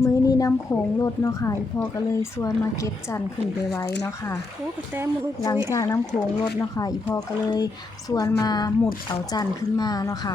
มื้อนี้น้ำโขงลดเนาะค่ะอีพ่อก็เลยชวนมาเก็บจันทร์ขึ้นไปไว้เนาะค่ะโอ้กระแตมันอุ้ยหลังจากน้ำโขงลดเนาะค่ะอีพ่อก็เลยชวนมาหมุดเอาจันทร์ขึ้นมาเนาะค่ะ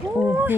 โอ้โห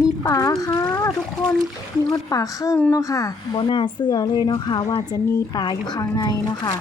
มีปลาค่ะ ทุกคนมีฮอดปลาครึ่งเนาะค่ะบ่น่าเชื่อเลยเนาะค่ะ ว่าจะมีปลาอยู่ข้างในเนาะค่ะ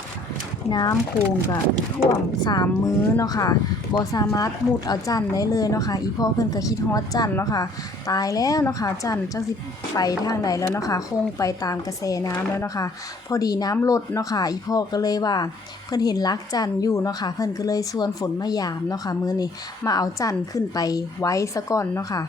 น้ำโขงก็ท่วมสามมื้อเนาะค่ะบ่สามารถมุดเอาจันได้เลยเนาะค่ะ อีพ่อเพิ่นก็คิดฮอดจันเนาะค่ะ ตายแล้วเนาะค่ะ จันจักสิไปทางใดแล้วเนาะค่ะ คงไปตามกระแสน้ำแล้วเนาะค่ะ พอดีน้ำลดเนาะค่ะ อีพ่อก็เลยว่า เพิ่นเห็นลักจันอยู่เนาะค่ะ เพิ่นก็เลยชวนฝนมายามเนาะค่ะ มื้อนี้มาเอาจันขึ้นไปไว้ซะก่อนเนาะค่ะ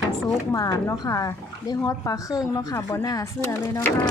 ปลาโซกหมานเนาะค่ะ ได้ฮอดปลาเครื่องเนาะค่ะบ่น่าเชื่อเลยเนาะค่ะ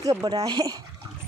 เกือบบ่ได้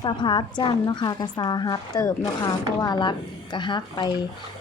สภาพจันทร์เนาะค่ะกระซาฮับเติบเนาะค่ะเพราะว่ารักกระฮักไป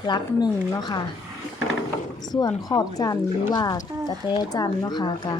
รักหนึ่งเนาะค่ะ ส่วนขอบจันทร์หรือว่ากระแตจันทร์เนาะค่ะก็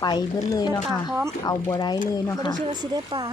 ไปเบิดเลยเนาะค่ะ เอาบ่ได้เลยบ่เนาะได้ค่ะคิดว่าสิได้ปลา